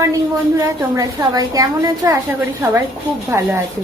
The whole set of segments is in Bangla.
মর্নিং বন্ধুরা। তোমরা সবাই কেমন আছো? আশা করি সবাই খুব ভালো আছো।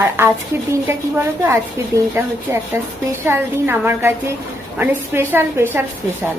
আর আজকের দিনটা কি বলতো? আজকের দিনটা হচ্ছে একটা স্পেশাল দিন আমার কাছে। মানে স্পেশাল স্পেশাল স্পেশাল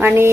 মানে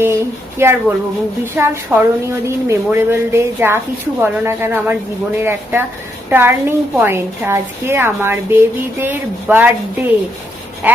কি আর বলব? বিশাল স্মরণীয় দিন মেমোরেবল ডে যা কিছু বলো না কেন, আমার জীবনের একটা টার্নিং পয়েন্ট আজকে আমার বেবিদের বার্থডে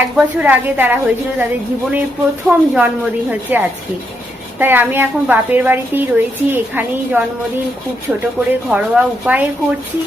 এক বছর আগে তারা হয়েছিল, তাদের জীবনের প্রথম জন্মদিন হচ্ছে আজকে। তাই আমি এখন বাপের বাড়িতেই রয়েছি। এখানেই জন্মদিন, খুব ছোট করে ঘরোয়া উপায়ে করছি।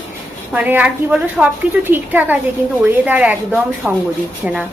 মানে আর কি বলো সব কিছু ঠিকঠাক আছে, কিন্তু ওয়েদার একদম সঙ্গ দিচ্ছে না।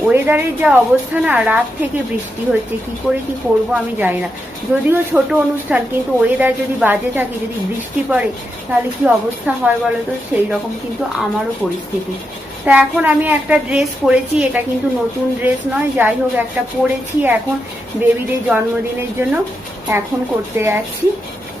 ওয়েদারের যা অবস্থা না, রাত থেকে বৃষ্টি হচ্ছে, কি করে কি করব আমি জানি না। যদিও ছোট অনুষ্ঠান, কিন্তু ওয়েদার যদি বাজে থাকে, যদি বৃষ্টি পড়ে, তাহলে কি অবস্থা হয় বলো তো? সেই রকম কিন্তু আমারও পরিস্থিতি। তা এখন আমি একটা ড্রেস পরেছি, এটা কিন্তু নতুন ড্রেস নয়, যাই হোক একটা পরেছি এখন বেবিদের জন্মদিনের জন্য এখন করতে যাচ্ছি।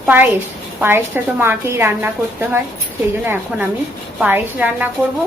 পায়েস, পায়েসটা তো মাকেই রান্না করতে হয়, সেই জন্য এখন আমি পায়েস রান্না করব।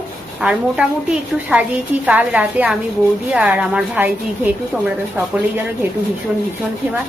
আর মোটামুটি একটু সাজিয়েছি কাল রাতে আমি বৌদি আর আমার ভাইজি ঘেটু, তোমরা তো সকলেই জানো ঘেটু ভীষণ ভীষণ ফেমাস।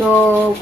তো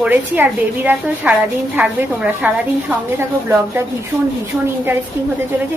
করেছি আর বেবিরা তো সারাদিন থাকবে, তোমরা সারাদিন সঙ্গে থাকো, ব্লগটা ভীষণ ভীষণ ইন্টারেস্টিং হতে চলেছে।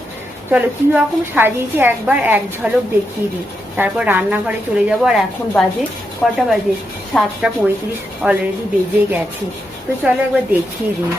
চলো, কি রকম সাজিয়েছি, একবার এক ঝলক দেখিয়ে দিই। তারপর রান্নাঘরে চলে যাব, আর এখন বাজে কটা বাজে? সাতটা পঁয়ত্রিশ অলরেডি বেজে গেছে। তো চলো একবার দেখিয়ে দিই।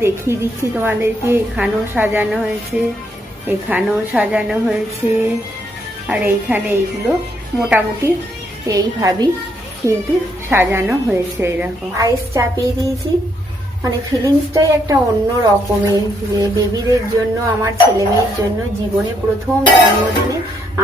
দেখিয়ে দিচ্ছি তোমাদেরকে, এখানেও সাজানো হয়েছে, এখানেও সাজানো হয়েছে। আর এইখানে এইগুলো মোটামুটি এইভাবেই কিন্তু সাজানো হয়েছে, এরকম। আইস চাপিয়ে দিয়েছি। মানে ফিলিংসটাই একটা অন্য রকমের যে বেবিদের জন্য, আমার ছেলে মেয়ের জন্য জীবনে প্রথম জন্মদিনে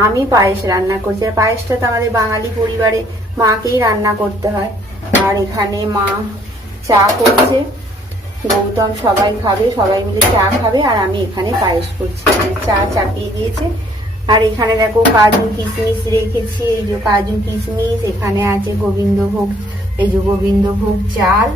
আমি পায়েস রান্না করছি। আর পায়েসটা তো আমাদের বাঙালি পরিবারে মাকেই রান্না করতে হয়। আর এখানে মা চা করছে। গৌতম সবাই খাবে, সবাই মিলে চা খাবে, আর আমি এখানে পায়েস করছি। চা চাপিয়ে দিয়েছে। আর এখানে দেখো কাজু কিশমিশ রেখেছি। এই যে কাজু কিশমিশ, এখানে আছে গোবিন্দভোগ, এই যে গোবিন্দভোগ চাল।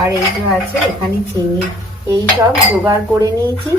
আর এই যে আছে এখানে চিনি। এই সব জোগাড় করে নিয়েছি।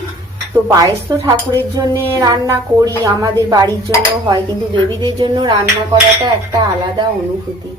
তো পায়েস তো ঠাকুরের জন্য রান্না করি আমাদের বাড়ির জন্য হয় কিন্তু বেবিদের জন্য রান্না করাটা একটা আলাদা অনুভূতি।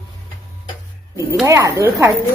ভাই আদর খাচ্ছে।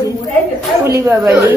কুলি বাবারি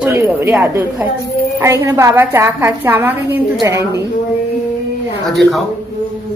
কুলি বাবারি আদর খাচ্ছে। আর এখানে বাবা চা খাচ্ছে আমাকে কিন্তু দেয়নি।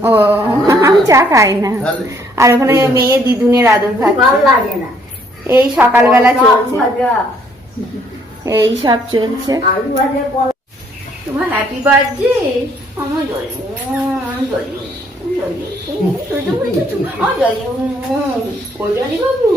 ও আমি চা খাই না। আর ওখানে মেয়ে দিদুনের আদর খাচ্ছে। লাগে না। এই সকালবেলা চলছে। এই সব চলছে। তোমার হ্যাপি বার্থডে আমার জলি। জলি। বাবু?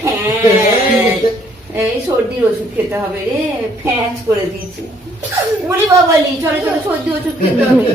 ফ্যাঁচ। এই সর্দির ওষুধ খেতে হবে রে। ফ্যাঁচ করে দিয়েছি। উলি বাবালি চলো চলো সর্দি ওষুধ খেতে হবে।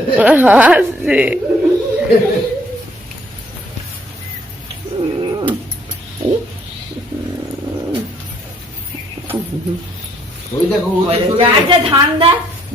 ওই দেখো ও তো চলে যার যা ধান্দা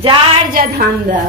যার যা ধান্দা।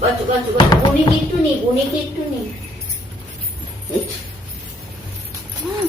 গচ্ছ গচ্ছ গচ্ছ গুনি একটু নি গুনি একটু নি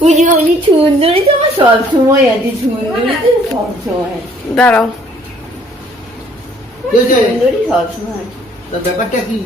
উনি উনি সুন্দরী তো আমার সবসময় আছে সুন্দরী তো সবসময় দাঁড়াও। কে সুন্দরী সবসময় আছে। ব্যাপারটা কি?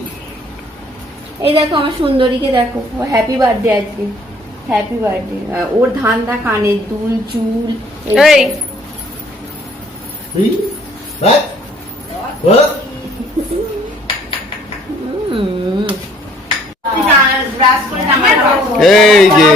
এই দেখো আমার সুন্দরীকে দেখো হ্যাপি বার্থডে আজকে। হ্যাপি বার্থডে ওর ধান্দা কানের দুল চুল এই। এই? ব্রাশ করে জামা এই যে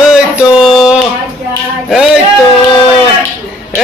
এই তো এই তো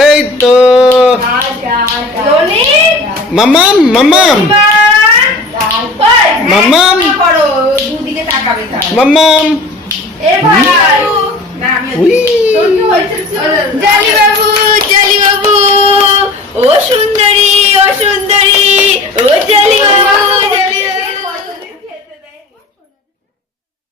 এই তো মামাম মামাম মামাম মামাম ও সুন্দরী ও সুন্দরী, ও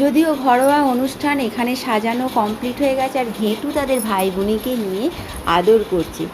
যদিও ঘরোয়া অনুষ্ঠান এখানে সাজানো কমপ্লিট হয়ে গেছে, আর ঘেঁটু তাদের ভাই বোনিকে নিয়ে আদর করছে।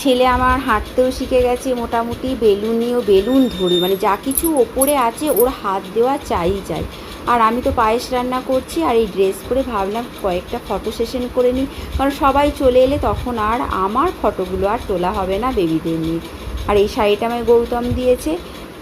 ছেলে আমার হাঁটতেও শিখে গেছে, মোটামুটি বেলুনিও বেলুন ধরে মানে যা কিছু ওপরে আছে, ওর হাত দেওয়া চাই চাই। আর আমি তো পায়েস রান্না করছি আর এই ড্রেস পরে ভাবলাম কয়েকটা ফটো সেশন করে নিই। কারণ সবাই চলে এলে তখন আর আমার ফটোগুলো আর তোলা হবে না বেবিদের নিয়ে। আর এই শাড়িটা আমায় গৌতম দিয়েছে।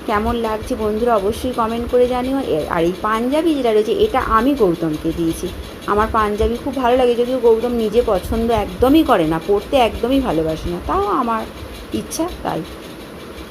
কেমন লাগছে বন্ধুরা অবশ্যই কমেন্ট করে জানিও। আর এই পাঞ্জাবি যেটা রয়েছে, এটা আমি গৌতমকে দিয়েছি। আমার পাঞ্জাবি খুব ভালো লাগে, যদিও গৌতম নিজে পছন্দ একদমই করে না, পরতে একদমই ভালোবাসে না, তাও আমার ইচ্ছা তাই।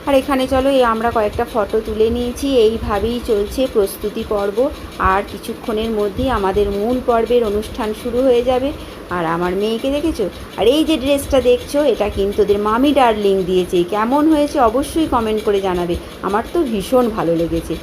আর এখানে চলো, এই আমরা কয়েকটা ফটো তুলে নিয়েছি। এইভাবেই চলছে প্রস্তুতি পর্ব। আর কিছুক্ষণের মধ্যেই আমাদের মূল পর্বের অনুষ্ঠান শুরু হয়ে যাবে। আর আমার মেয়েকে দেখেছ? আর এই যে ড্রেসটা দেখছ, এটা কিন্তু ওদের মামি ডার্লিং দিয়েছে। কেমন হয়েছে অবশ্যই কমেন্ট করে জানাবে। আমার তো ভীষণ ভালো লেগেছে।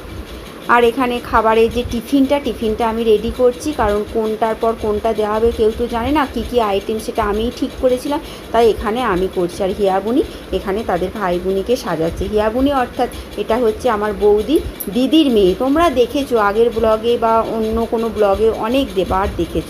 আর এখানে খাবারের যে টিফিনটা টিফিনটা আমি রেডি করছি, কারণ কোনটার পর কোনটা দেওয়া হবে কেউ তো জানে না, কী কী আইটেম সেটা আমিই ঠিক করেছিলাম, তাই এখানে আমি করছি। আর হিয়াবুনি, এখানে তাদের ভাই বোনিকে সাজাচ্ছে। হিয়াবুনি, অর্থাৎ এটা হচ্ছে আমার বৌদি, দিদির মেয়ে। তোমরা দেখেছ আগের ব্লগে বা অন্য কোনো ব্লগে অনেক দেবার দেখেছ।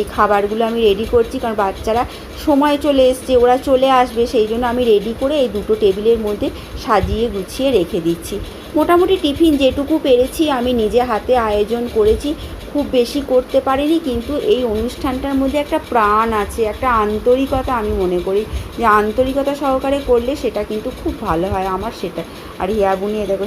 এই খাবারগুলো আমি রেডি করছি, কারণ বাচ্চারা সময় চলে এসছে, ওরা চলে আসবে, সেই জন্য আমি রেডি করে এই দুটো টেবিলের মধ্যে সাজিয়ে গুছিয়ে রেখে দিচ্ছি। মোটামুটি টিফিন যেটুকু পেরেছি, আমি নিজে হাতে আয়োজন করেছি। খুব বেশি করতে পারিনি, কিন্তু এই অনুষ্ঠানটার মধ্যে একটা প্রাণ আছে, একটা আন্তরিকতা আমি মনে করি। যে আন্তরিকতা সহকারে করলে সেটা কিন্তু খুব ভালো হয়, আমার সেটা। আর হিয়া বুনিয়ে দেখো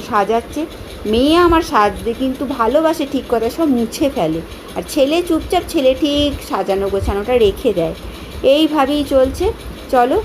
সাজাচ্ছে। মেয়ে আমার সাজতে কিন্তু ভালোবাসে ঠিক কথা, সব মুছে ফেলে। আর ছেলে চুপচাপ, ছেলে ঠিক সাজানো গোছানোটা রেখে দেয়। এইভাবেই চলছে। চলো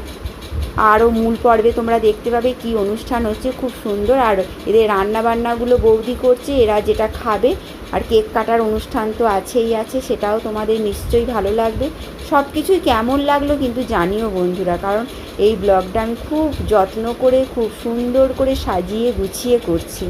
আরও মূল পর্বে তোমরা দেখতে পাবে কি অনুষ্ঠান হচ্ছে, খুব সুন্দর। আর এদের রান্না বান্নাগুলো বৌদি করছে, এরা যেটা খাবে আর কেক কাটার অনুষ্ঠান তো আছেই আছে, সেটাও তোমাদের নিশ্চয়ই ভালো লাগবে। সব কিছুই কেমন লাগল কিন্তু জানিও বন্ধুরা, কারণ এই ব্লগটা আমি খুব যত্ন করে, খুব সুন্দর করে সাজিয়ে গুছিয়ে করছি।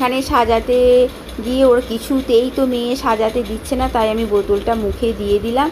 এখানে সাজাতে গিয়ে ওর কিছুতেই তো মেয়ে সাজাতে দিচ্ছে না, তাই আমি বোতলটা মুখে দিয়ে দিলাম।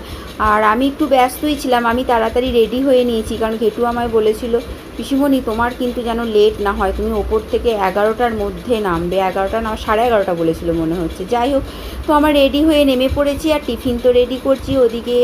আর আমি একটু ব্যস্তই ছিলাম, আমি তাড়াতাড়ি রেডি হয়ে নিয়েছি, কারণ ঘেটু আমায় বলেছিল, পিসিমণি, তোমার কিন্তু যেন লেট না হয়, তুমি ওপর থেকে এগারোটার মধ্যে নামবে। এগারোটা না, সাড়ে এগারোটা বলেছিল মনে হচ্ছে। যাই হোক, তো আমার রেডি হয়ে নেমে পড়েছি আর টিফিন তো রেডি করছি, ওদিকে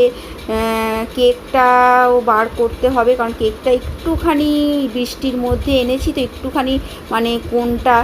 কেকটাও বার করতে হবে, কারণ কেকটা একটুখানি বৃষ্টির মধ্যে এনেছি, তো একটুখানি মানে কোনটা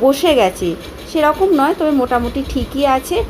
বসে গেছে। সেরকম নয়, তবে মোটামুটি ঠিকই আছে।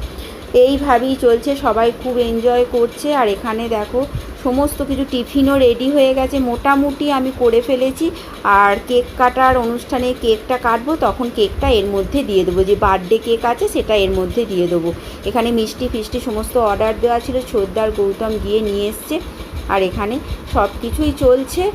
এইভাবেই চলছে, সবাই খুব এনজয় করছে। আর এখানে দেখো, সমস্ত কিছু টিফিনও রেডি হয়ে গেছে। মোটামুটি আমি করে ফেলেছি। আর কেক কাটার অনুষ্ঠানে কেকটা কাটবো, তখন কেকটা এর মধ্যে দিয়ে দেবো। যে বার্থডে কেক আছে, সেটা এর মধ্যে দিয়ে দেবো। এখানে মিষ্টি ফিষ্টি সমস্ত অর্ডার দেওয়া ছিল। ছোদ্দার গৌতম গিয়ে নিয়ে এসছে। আর এখানে সব কিছুই চলছে।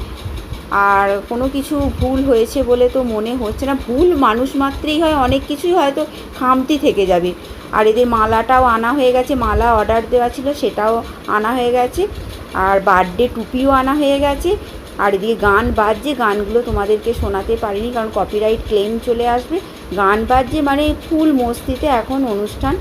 আর কোনো কিছু ভুল হয়েছে বলে তো মনে হচ্ছে না। ভুল মানুষ মাত্রেই হয়, অনেক কিছুই হয়তো খামতি থেকে যাবে। আর এদের মালাটাও আনা হয়ে গেছে, মালা অর্ডার দেওয়া ছিল, সেটাও আনা হয়ে গেছে। আর বার্থডে টুপিও আনা হয়ে গেছে। আর এদিকে গান বাজছে, গানগুলো তোমাদেরকে শোনাতে পারিনি কারণ কপিরাইট ক্লেম চলে আসবে। গান বাজছে মানে ফুল মস্তিতে এখন অনুষ্ঠান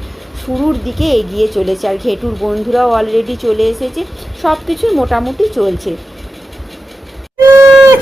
শুরুর দিকে এগিয়ে চলেছে। আর ঘেটুর বন্ধুরাও অলরেডি চলে এসেছে। সব কিছুই মোটামুটি চলছে।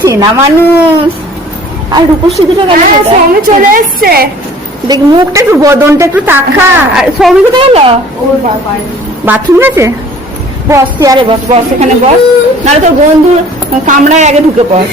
চেনা মানুষ? আর রূপসী দুটো গেল সৌমি চলে এসছে। দেখ মুখটা একটু বদনটা একটু তাকা। আর সৌমি কোথায় গেল? বাথরুম আছে? বস চেয়ারে বস বস এখানে বস। নাহলে তোর বন্ধু কামরায় আগে ঢুকে পড়।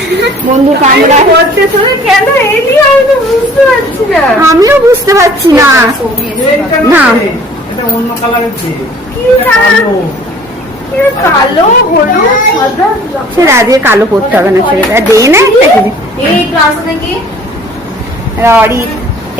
বন্ধু করতে কেন এলি? আমি তো বুঝতে পারছি না। আমিও বুঝতে পারছি না। না। এটা অন্য কালারের কি কালো। কি কালো হলুদ সে রাজে কালো করতে হবে না ছেলেটা দে না কি? এই ক্লাস নাকি ররি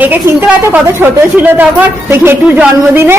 একে চিনতে পারছ কত ছোট ছিল তখন? তো ঘেটুর জন্মদিনে?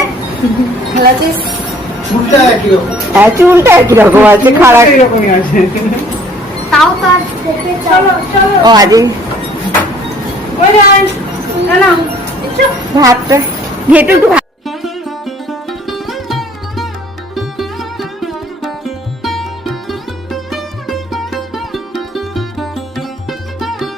চুলটা একই রকম। হ্যাঁ চুলটা একই রকম আছে খারাপ আছে। তাও চলো চলো। ও আজ ভাতটা। ঘেটু একটু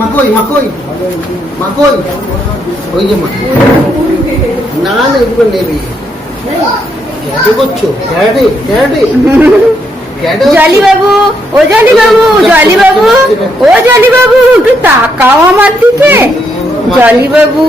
ভাত কই মা কই মা কই মা কই ওই যে মা। না না, এগুলো নেবে। ক্যাটে করছ? ক্যাটে ক্যাটে জলি বাবু ও জলি বাবু জলি বাবু ও জলি বাবু একটু তাকাও আমার দিকে। জলি বাবু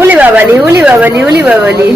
উলি বাবালি উলি বাবালি উলি বাবালি।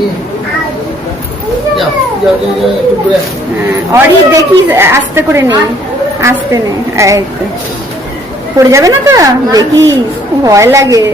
অরি দেখি আস্তে করে নে আস্তে নে তো। পড়ে যাবে না তো? দেখি ভয় লাগে।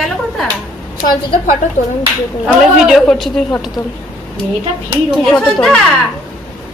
গেল কোথায়? সঞ্চিত ফটো আমি ভিডিও করছি। তুই ফটো তোল। মেয়েটা ভিড় ফটো তোল।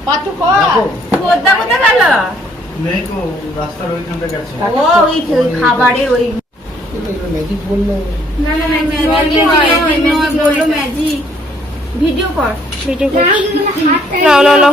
কত কর। রাখো। কোথায় গেল? নেই তো রাস্তার ওইখানটা গেছে। ও ওই ওই খাবারের ওই ম্যাজিক বলল না না না ম্যাজিক নয় বলল ম্যাজিক ভিডিও কর ভিডিও কর না না না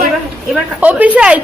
এবার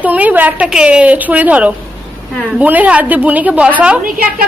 তুমি একটা কে ছুরি ধরো। হ্যাঁ বুনের হাত দিয়ে বুনিকে বসাও।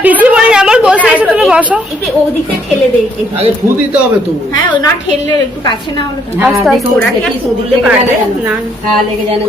পিসি বলে এমন বসে আছে তুমি বসাও। ওদিকে ঠেলে দে একটু। আগে ফু দিতে হবে তো। হ্যাঁ ও না ঠেললে একটু কাছে না হলে তো আস্তে আস্তে ওরা কি আর ফুললে পারবে না।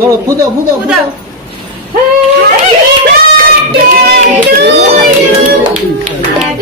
করো ফু দাও ফু দাও ফু দাও। তুমি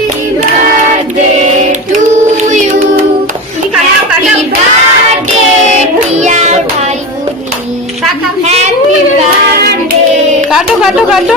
কাটো কাটো কাটো।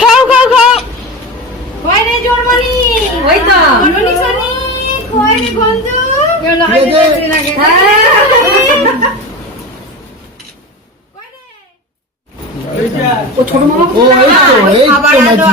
খাও খাও খাও। ওই তো। ও এই তো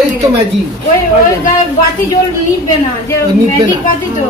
এই তো ম্যাজিক এই তো ম্যাজিক বাতি জল নিবে না যে ম্যাজিক বাতি তো।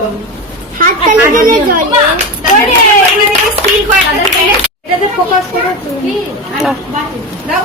হাততালি দিলে জলে। এটাতে ফোকাস করো তুমি দাও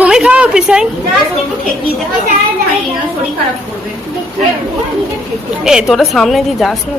তুমি খাও পিসাই খারাপ করবে। এ তোরা সামনে দিয়ে যাস না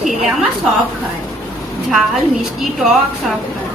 ছেলে আমার সব খায়। ঝাল মিষ্টি টক সব খায়।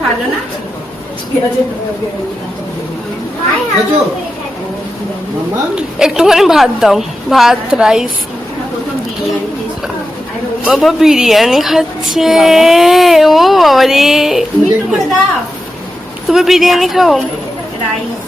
ভালো না একটুখানি ভাত দাও। ভাত রাইস। বাবা বিরিয়ানি খাচ্ছে। ও বাবা রে। তুমি বিরিয়ানি খাও? রাইস।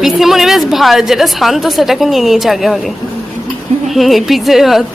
পিসিমণি বেশ ভালো যেটা শান্ত সেটাকে নিয়ে নিয়েছে আগে আগে। পিছে হাত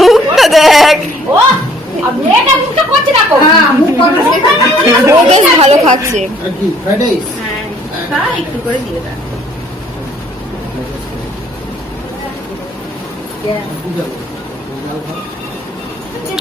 মুখটা দেখ। ও ও বেশ ভালো খাচ্ছে। আর কি ফ্রাইড রাইস হ্যাঁ তা একটু করে দিয়ে দাও।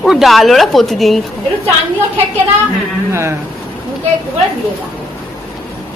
ও ডাল ওরা প্রতিদিন একটু চাটনিও ঠেকে না। মুখে করে দিয়ে দাও।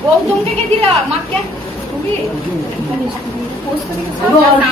বউ জমকে দিলা মাকে? তুমি?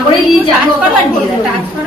করে দিয়ে যা ট্রান্সফার দিয়ে ট্রান্সফার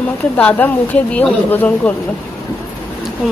আমাকে দাদা মুখে দিয়ে উদ্বোধন করল।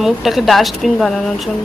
মুখটাকে ডাস্টবিন বানানোর জন্য।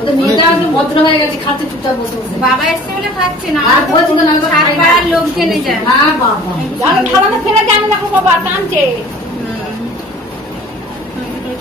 দিয়ে দেবো বা ও দেখো ঘরে রেখে দিও। ঠিক আছে ওটা আমার একটা মামা তুমি দিয়ে দাও, আমি বলছি, আনতে গেছি তো ওটা আমায় দিলো। আমি বলি, পাত্র তুমিই দিও তো। ওরা তো দিয়েছে, এটা রেখে দিও। হয়েছে? বাবা এসছে বলে খাচ্ছে না আর বলছি না, আমি তো খাই না। পাড়ার লোক জেনে যায় জানো, থালাটা ফেলে দেন দেখো বাবা, টানছে।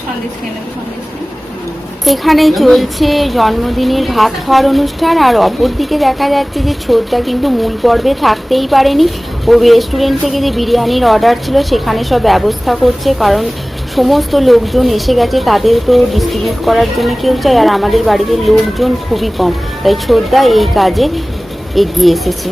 সন্দেশ খেয়ে নেবে সন্দেশ এখানে চলছে জন্মদিনের ভাত খাওয়ার অনুষ্ঠান আর অপরদিকে দেখা যাচ্ছে যে ছোটটা কিন্তু মূল পর্বে থাকতেই পারেনি ও রেস্টুরেন্ট থেকে যে বিরিয়ানির অর্ডার ছিল সেখানে সব ব্যবস্থা করছে কারণ সমস্ত লোকজন এসে গেছে তাদের তো ডিস্ট্রিবিউট করার জন্য কেউ চায় আর আমাদের বাড়িতে লোকজন খুবই কম। তাই শ্রদ্ধা এই কাজে এগিয়ে এসেছে।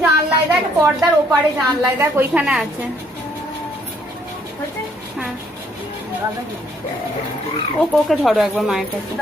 জানলায় দেখ পর্দার ওপারে জানলায় দেখ ওইখানে আছে। হ্যাঁ। ও ওকে ধরো একবার মায়ের কাছে।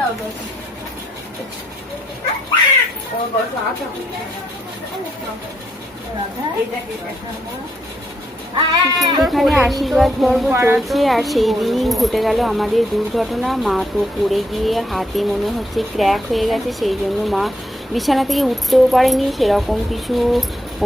এখানে আশীর্বাদ পর্ব চলছে আর সেই দিনই ঘটে গেল আমাদের দুর্ঘটনা। মা তো পড়ে গিয়ে হাতে মনে হচ্ছে ক্র্যাক হয়ে গেছে, সেই জন্য মা বিছানা থেকে উঠতেও পারেনি, সেরকম কিছু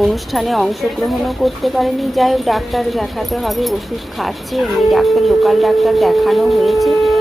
অনুষ্ঠানে অংশগ্রহণও করতে পারেনি। যাই হোক, ডাক্তার দেখাতে হবে, ওষুধ খাচ্ছে, এমনি ডাক্তার লোকাল ডাক্তার দেখানো হয়েছে।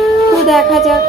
দেখা যাক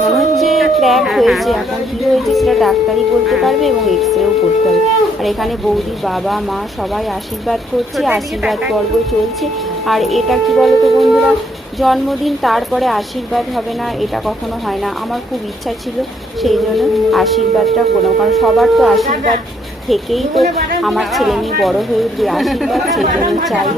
মনে হচ্ছে ক্র্যাক হয়েছে। এখন কী হয়েছে সেটা ডাক্তারই বলতে পারবে এবং এক্স রেও করতে হবে। আর এখানে বৌদি বাবা মা সবাই আশীর্বাদ করছে আশীর্বাদ পর্ব চলছে। আর এটা কি বলো তো বন্ধুরা জন্মদিন তারপরে আশীর্বাদ হবে না এটা কখনো হয় না। আমার খুব ইচ্ছা ছিল সেই জন্য আশীর্বাদটা কোনো কারণ সবার তো আশীর্বাদ থেকেই তো আমার ছেলে মেয়ে বড়ো হয়ে উঠবে আশীর্বাদ সেই জন্য চাই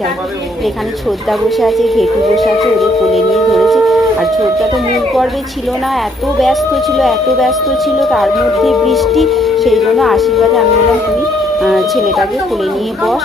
চাই। এখানে শ্রদ্ধা বসে আছে ঘেটু বসে আছে ওদের কোলে নিয়ে ধরেছে। আর ছোটটা তো মূল পর্বে ছিল না, এত ব্যস্ত ছিল, এত ব্যস্ত ছিল, তার মধ্যে বৃষ্টি, সেই জন্য আশীর্বাদে আমি বললাম তুই ছেলেটাকে কোলে নিয়ে বস।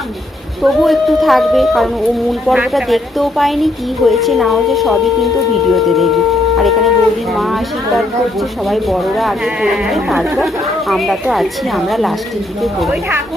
তবু একটু থাকবে, কারণ ও মূল পর্বটা দেখতেও পায়নি, কি হয়েছে না হয়েছে সবই কিন্তু ভিডিওতে দেখবি। আর এখানে বৌদির মা আশীর্বাদ করছে, সবাই বড়রা আগে করে নেবে তারপর আমরা তো আছি, আমরা লাস্টের দিকে করব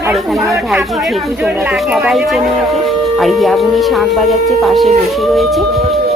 আর এখানে আমার ভাইজি খেটু তোমরা তো সবাই চেনে ওকে। আর হিয়াবুনি শাঁখ বাজাচ্ছে, পাশে বসে রয়েছে,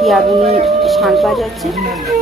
হিয়াবুনি শাঁখ বাজাচ্ছে।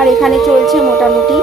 আর এখানে চলছে মোটামুটি।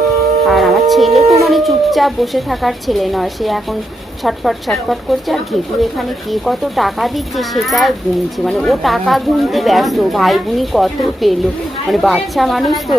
আর আমার ছেলে তো মানে চুপচাপ বসে থাকার ছেলে নয়, সে এখন ছটফট ছটফট করছে আর ঘেটু এখানে কে কত টাকা দিচ্ছে সেটা গুনছে। মানে ও টাকা গুনতে ব্যস্ত ভাই বোনই কত পেল। মানে বাচ্চা মানুষ তো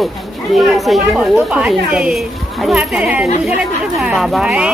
সেই জন্য ওর খুব ইন্টারেস্ট আর এখানে বাবা মা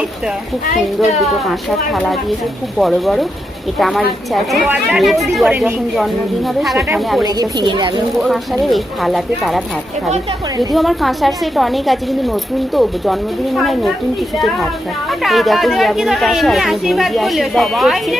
খুব সুন্দর দুটো কাঁসার থালা দিয়েছে খুব বড় বড়। এটা আমার ইচ্ছা আছে। নেক্সট ইয়ার যখন জন্মদিন হবে সেখানে আমি একটা কিনবো কাঁসারের। এই থালাতে তারা ভাত খাবে। যদিও আমার কাঁসার সেট অনেক আছে কিন্তু নতুন তো জন্মদিনে মনে হয় নতুন কিছুতে ভাত খায়। এই দেখো ইয়াবুনি আর এখানে বৌদি আশীর্বাদ করছে।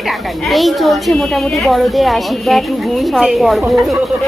এই চলছে মোটামুটি বড়দের আশীর্বাদ সব পর্ব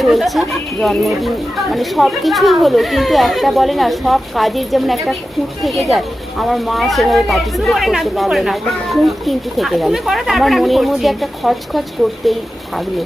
চলছে জন্মদিন মানে সব কিছুই হলো কিন্তু একটা বলে না সব কাজের যেমন একটা খুঁত থেকে যায় আমার মা সেভাবে পার্টিসিপেট করতে পারল না একটা খুঁত কিন্তু থেকে গেল। আমার মনের মধ্যে একটা খচখচ করতেই থাকল।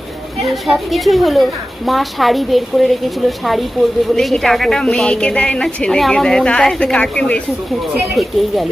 যে সব কিছুই হলো মা শাড়ি বের করে রেখেছিল শাড়ি পরবে বলে সেটা মেয়েকে দেয় না ছেলে আমার মনটা কাকে খুঁতখুঁত থেকেই গেল।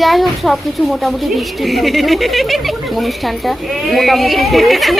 যাই হোক সব কিছু মোটামুটি বৃষ্টির মধ্যে অনুষ্ঠানটা মোটামুটি হয়েছে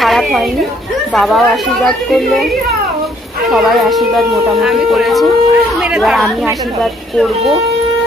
খারাপ হয়নি। বাবাও আশীর্বাদ করল। সবাই আশীর্বাদ মোটামুটি করেছে। এবার আমি আশীর্বাদ করব।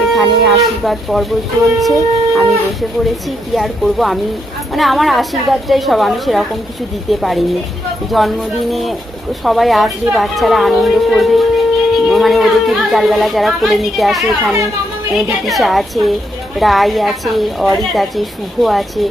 এখানে আশীর্বাদ পর্ব চলছে। আমি বসে পড়েছি, কি আর করব? আমি মানে আমার আশীর্বাদটাই সব, আমি সেরকম কিছু দিতে পারিনি। জন্মদিনে সবাই আসবে, বাচ্চারা আনন্দ করবে। মানে ওদেরকে বিকালবেলা যারা কোলে নিতে আসে, এখানে দীপিসা আছে, রাই আছে, অরিত আছে, শুভ আছে,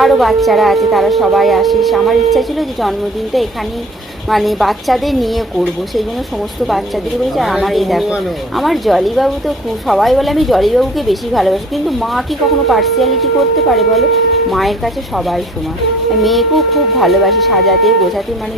আরও বাচ্চারা আছে, তারা সবাই আসে। আমার ইচ্ছা ছিল যে জন্মদিনটা এখানেই মানে বাচ্চাদের নিয়ে করব, সেই জন্য সমস্ত বাচ্চাদের বলেছে আর আমার এই দেখো। আমার জলিবাবু তো খুব, সবাই বলে আমি জলিবাবুকে বেশি ভালোবাসি, কিন্তু মা কি কখনো পার্সিয়ালিটি করতে পারে বলো? মায়ের কাছে সবাই সমান। মেয়েকেও খুব ভালোবাসি সাজাতে গোছাতে মানে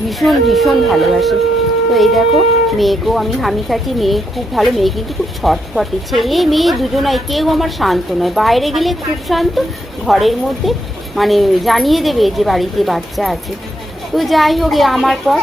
ভীষণ ভীষণ ভালোবাসি। তো এই দেখো, মেয়েকেও আমি হামি খাচ্ছি, মেয়ে খুব ভালো, মেয়ে কিন্তু খুব ছটফটে। ছেলে, মেয়ে দুজনাই, কেউ আমার শান্ত নয়। বাইরে গেলে খুব শান্ত, ঘরের মধ্যে মানে জানিয়ে দেবে যে বাড়িতে বাচ্চা আছে। তো যাই হোক আমার পর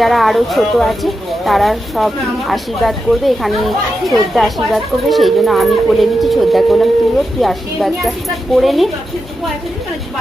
যারা আরও ছোট আছে, তারা সব আশীর্বাদ করবে, এখানে শ্রদ্ধা আশীর্বাদ করবে, সেই জন্য আমি কোলে নিচ্ছি, শ্রদ্ধা করলাম, তুইও, তুই আশীর্বাদটা করে নে।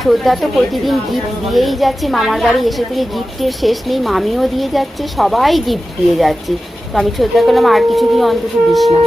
শ্রদ্ধা তো প্রতিদিন গিফট দিয়েই যাচ্ছে, মামার বাড়ি এসে থেকে গিফটের শেষ নেই, মামিও দিয়ে যাচ্ছে, সবাই গিফট দিয়ে যাচ্ছে। তো আমি শ্রদ্ধা করলাম, আর কিছু কিছুদিন অন্তত দিস না।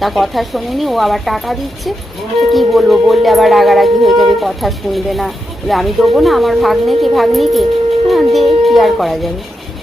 তা কথা শোনেনি ও আবার টাকা দিচ্ছে তো কি বলব, বললে আবার রাগারাগি হয়ে যাবে, কথা শুনবে না। বলে আমি দেবো না, আমার ভাগ্নেকে, ভাগ্নিকে। হ্যাঁ দে, কি আর করা যাবে?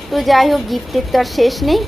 তো যাই হোক, গিফটের তো আর শেষ নেই।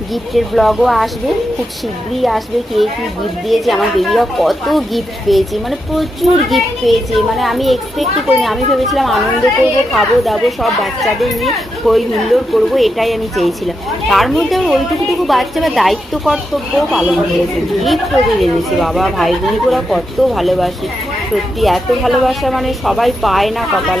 গিফটের ব্লগও আসবে, খুব শীঘ্রই আসবে, কে কী গিফট দিয়েছে, আমার বেবিরা কত গিফট পেয়েছে মানে প্রচুর গিফট পেয়েছে মানে আমি এক্সপেক্টই করিনি, আমি ভেবেছিলাম আনন্দ করব, খাব, দাবো, সব বাচ্চাদের নিয়ে হই হুল্লোড় করব, এটাই আমি চেয়েছিলাম। তার মধ্যে আমার ওইটুকুটুকু বাচ্চা বা দায়িত্ব, কর্তব্যও পালন করেছে, গিফট ওদের এনেছে, বাবা, ভাই বোনিকোরা কত ভালোবাসে। সত্যি এত ভালোবাসা মানে সবাই পায় না কপাল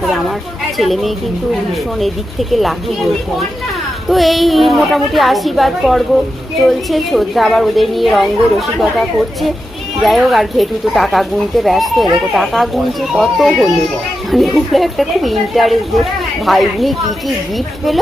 করে। আমার ছেলে মেয়ে কিন্তু ভীষণ এদিক থেকে লাকি বলতে তো এই মোটামুটি আশীর্বাদ পর্ব চলছে। শ্রদ্ধা আবার ওদের নিয়ে রঙ্গ রসিকতা করছে। যাই হোক, আর ঘেটু তো টাকা গুনতে ব্যস্ত। দেখো, টাকা গুনছে কত হলো? মানে উপরে একটা খুব ইন্টারেস্ট যে ভাই বোনে কী কী গিফট পেল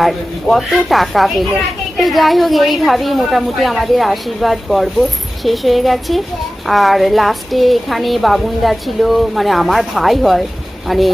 আর কত টাকা পেল। তো যাই হোক এইভাবেই মোটামুটি আমাদের আশীর্বাদ পর্ব। শেষ হয়ে গেছে। আর লাস্টে এখানে বাবুনদা ছিল মানে আমার ভাই হয়। মানে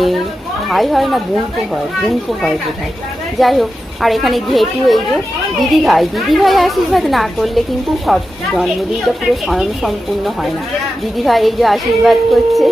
ভাই হয় না বোনকো হয় বোনকো হয় কোথায় যাই হোক, আর এখানে ঘেটু এই যে দিদি ভাই দিদি ভাই আশীর্বাদ না করলে কিন্তু সব জন্মদিনটা পুরো স্বয়ং সম্পূর্ণ হয় না। দিদি ভাই এই যে আশীর্বাদ করছে,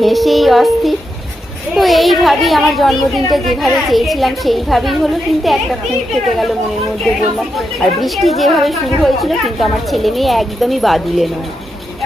হেসেই অস্থির। তো এইভাবেই আমার জন্মদিনটা যেভাবে চেয়েছিলাম, সেইভাবেই হলো কিন্তু একটা খুঁত থেকে গেল মনের মধ্যে বললাম। আর বৃষ্টি যেভাবে শুরু হয়েছিল কিন্তু আমার ছেলে মেয়ে একদমই বাদুলে নয়।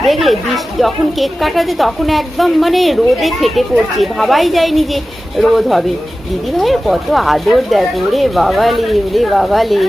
দেখলে বৃষ্টি যখন কেক কাটাতে তখন একদম মানে রোদে ফেটে পড়ছে, ভাবাই যায়নি যে রোদ হবে। দিদি ভাইয়ের কত আদর দেখো, ওরে বাবালে ওরে বাবালে।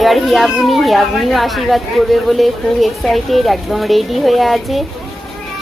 এবার হিয়াবুনি, হিয়াবুনিও আশীর্বাদ করবে বলে খুব এক্সাইটেড একদম রেডি হয়ে আছে।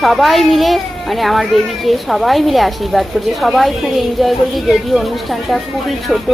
সবাই মিলে মানে আমার বেবিকে সবাই মিলে আশীর্বাদ করছে। সবাই খুব এনজয় করছে, যদিও অনুষ্ঠানটা খুবই ছোট,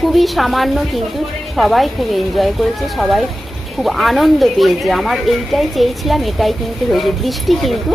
খুবই সামান্য, কিন্তু সবাই খুব এনজয় করেছে, সবাই খুব আনন্দ পেয়েছে। আমার এইটাই চেয়েছিলাম, এটাই কিন্তু হয়েছে। বৃষ্টি কিন্তু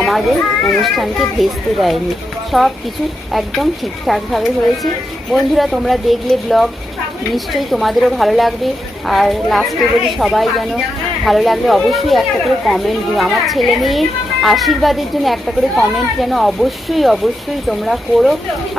আমাদের অনুষ্ঠানকে ভেস্তে দেয়নি। সব কিছু একদম ঠিকঠাকভাবে হয়েছে। বন্ধুরা, তোমরা দেখলে ব্লগ নিশ্চয়ই তোমাদেরও ভালো লাগবে। আর লাস্টে বলি সবাই যেন ভালো লাগলে অবশ্যই একটা করে কমেন্ট দিও। আমার ছেলে মেয়ের আশীর্বাদের জন্য একটা করে কমেন্ট যেন অবশ্যই অবশ্যই তোমরা করো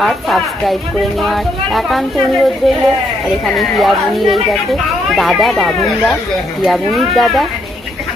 আর সাবস্ক্রাইব করে নেওয়ার একান্ত অনুরোধ রইল, আর এখানে হিয়াবুনির এই দেখো, দাদা, বাবুনদা হিয়াবুনির দাদা,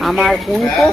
আমার বোনকে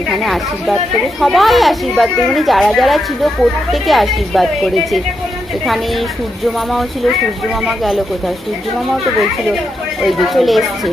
এখানে আশীর্বাদ করে, সবাই আশীর্বাদ করে মানে যারা যারা ছিল প্রত্যেকে আশীর্বাদ করেছে। এখানে সূর্য মামাও ছিল, সূর্য মামা গেল কোথায়? সূর্য মামাও তো বলছিল, ওই যে চলে এসছে।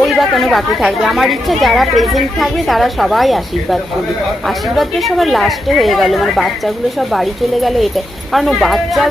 ওই বা কেন বাকি থাকবে। আমার ইচ্ছা যারা প্রেজেন্ট থাকবে, তারা সবাই আশীর্বাদ করবে আশীর্বাদটা সবার লাস্টে হয়ে গেল। মানে বাচ্চাগুলো সব বাড়ি চলে গেল এটা কারণ বাচ্চা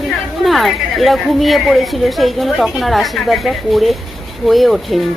না, এরা ঘুমিয়ে পড়েছিল, সেই জন্য তখন আর আশীর্বাদটা করে হয়ে ওঠেনি।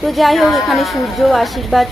তো যাই হোক, এখানে সূর্য আশীর্বাদ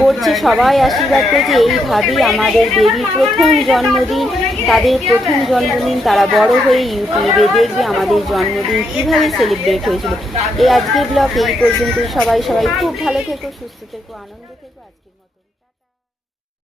করছে সবাই আশীর্বাদ করছে এইভাবেই আমাদের বেবির প্রথম জন্মদিন, তাদের প্রথম জন্মদিন তারা বড় হয়ে ইউটিউবে দেখবে আমাদের জন্মদিন কীভাবে সেলিব্রেট হয়েছিল। এই আজকের ব্লগ এই পর্যন্ত সবাই সবাই খুব ভালো থেকো, সুস্থ থেকো, আনন্দ থেকো।